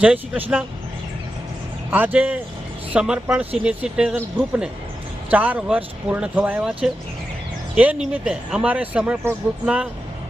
જય શ્રી કૃષ્ણ. આજે સમર્પણ સિનિયર સિટીઝન ગ્રુપને ચાર વર્ષ પૂર્ણ થવા આવ્યા છે. એ નિમિત્તે અમારે સમર્પણ ગ્રુપના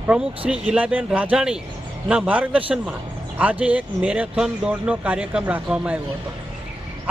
પ્રમુખ શ્રી ઇલાબેન રાજાણીના માર્ગદર્શનમાં આજે એક મેરેથોન દોડનો કાર્યક્રમ રાખવામાં આવ્યો હતો.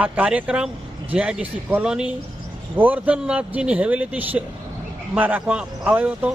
આ કાર્યક્રમ જેઆઈડીસી કોલોની ગોવર્ધનનાથજીની હવેલીથી માં રાખવામાં આવ્યો હતો.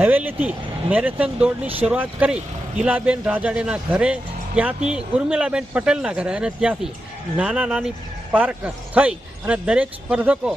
હવેલીથી મેરેથોન દોડની શરૂઆત કરી ઇલાબેન રાજાણીના ઘરે ત્યાંથી ઉર્મિલાબેન પટેલના ઘરે અને ત્યાંથી નાના નાની પાર્ક થઈ અને દરેક સ્પર્ધકો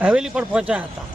હવેલી પર પહોંચ્યા હતા.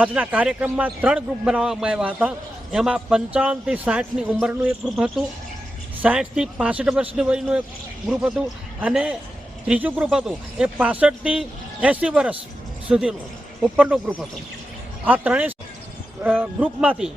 આજના કાર્યક્રમમાં ત્રણ ગ્રુપ બનાવવામાં આવ્યા હતા. એમાં પંચાવનથી સાઠની ઉંમરનું એક ગ્રુપ હતું, સાઠથી પાસઠ વર્ષની વયનું એક ગ્રુપ હતું અને ત્રીજું ગ્રુપ હતું એ પાસઠથી એંસી વર્ષ સુધીનું ઉપરનું ગ્રુપ હતું. આ ત્રણેય ગ્રુપમાંથી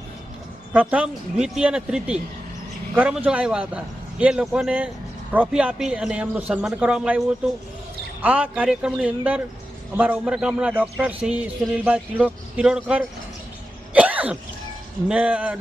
પ્રથમ, દ્વિતીય અને તૃતીય કર્મ જો આવ્યા હતા, એ લોકોને ટ્રોફી આપી અને એમનું સન્માન કરવામાં આવ્યું હતું. આ કાર્યક્રમની અંદર અમારા ઉમરગામના ડૉક્ટર શ્રી સુનિલભાઈ તિડો તિરોડકર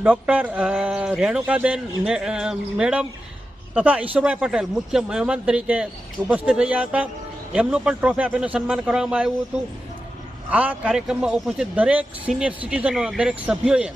ડૉક્ટર રેણુકાબેન મેડમ તથા ઈશ્વરભાઈ પટેલ, મુખ્ય મહેમાન તરીકે ઉપસ્થિત રહ્યા હતા. એમનું પણ ટ્રોફી આપીને સન્માન કરવામાં આવ્યું હતું. આ કાર્યક્રમમાં ઉપસ્થિત દરેક સિનિયર સિટીઝનો દરેક સભ્યોએ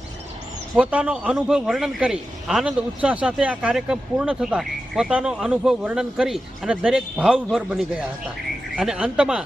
પોતાનો અનુભવ વર્ણન કરી આનંદ, ઉત્સાહ સાથે આ કાર્યક્રમ પૂર્ણ થતાં પોતાનો અનુભવ વર્ણન કરી અને દરેક ભાવભર બની ગયા હતા. અને અંતમાં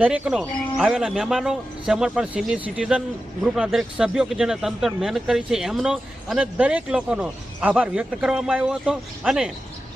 દરેકનો આવેલા મહેમાનો, સમર્પણ સિનિયર સિટીઝન ગ્રુપના દરેક સભ્યો કે જેણે તંત્ર મહેનત કરી છે એમનો અને દરેક લોકોનો આભાર વ્યક્ત કરવામાં આવ્યો હતો અને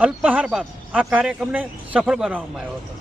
અલ્પાહાર બાદ આ કાર્યક્રમને સફળ બનાવવામાં આવ્યો હતો.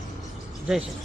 જય શ્રી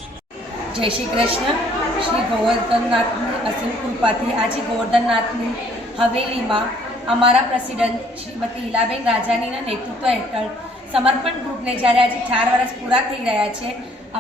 જય શ્રી કૃષ્ણ. શ્રી ગોવર્ધનનાથની અસીમ કૃપાથી આજે ગોવર્ધનનાથની હવેલીમાં અમારા પ્રેસિડેન્ટ શ્રીમતી હિલાબેન રાજાનીના નેતૃત્વ હેઠળ સમર્પણ ગ્રુપને જ્યારે આજે ચાર વર્ષ પૂરા થઈ રહ્યા છે,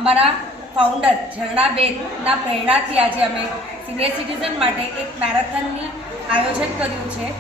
અમારા ફાઉન્ડર ઝરણાબેનના પ્રેરણાથી આજે અમે સિનિયર સિટીઝન માટે એક મેરેથોનની આયોજન કર્યું છે.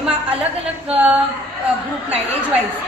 એમાં અલગ અલગ ગ્રુપના એજ વાઇઝ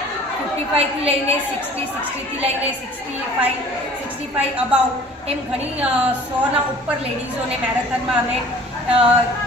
ફિફ્ટી ફાઇવથી લઈને સિક્સટી સિક્સટીથી લઈને sixty five sixty five above એમ ઘણી સોના ઉપર લેડીઝોને મેરેથોનમાં અમે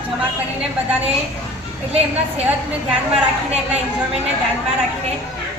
જમા કરીને બધાને, એટલે એમના સેહતને ધ્યાનમાં રાખીને, એમના એન્જોયમેન્ટને ધ્યાનમાં રાખીને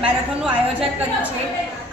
મેરેથોનનું આયોજન કર્યું છે.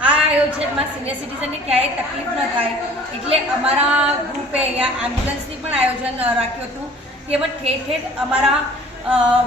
આ આયોજનમાં સિનિયર સિટીઝનને ક્યાંય તકલીફ ન થાય. એટલે અમારા ગ્રુપે અહીંયા એમ્બ્યુલન્સની પણ આયોજન રાખ્યું હતું. તેમજ ઠેર ઠેર અમારા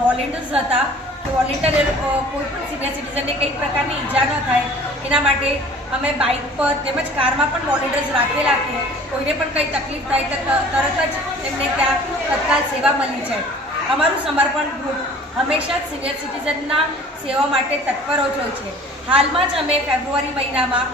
વોલેન્ટિયર્સ હતા. કે વોલેન્ટિયર કોઈ પણ સિનિયર સિટીઝનને કંઈ પ્રકારની ઈજા ન થાય, એના માટે અમે બાઇક પર તેમજ કારમાં પણ વોલેન્ટિયર્સ રાખેલા છે. કોઈને પણ કંઈ તકલીફ થાય તો તરત જ તેમને ત્યાં તત્કાલ સેવા મળી જાય. અમારું સમર્પણ ગ્રુપ હંમેશા સિનિયર સિટીઝનના સેવા માટે તત્પર જ હોય છે. હાલમાં જ અમે ફેબ્રુઆરી મહિનામાં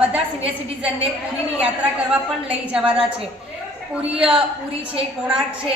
બધા સિનિયર સિટીઝનને પુરીની યાત્રા કરવા પણ લઈ જવાના છે. પુરી પુરી છે, કોણાર્ક છે,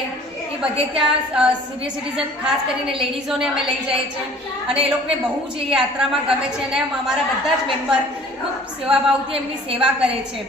એ બધે ત્યાં સિનિયર સિટીઝન ખાસ કરીને લેડીઝોને અમે લઈ જઈએ છીએ. અને એ લોકોને બહુ જ એ યાત્રામાં ગમે છે અને અમારા બધા જ મેમ્બર ખૂબ સેવાભાવથી એમની સેવા કરે છે.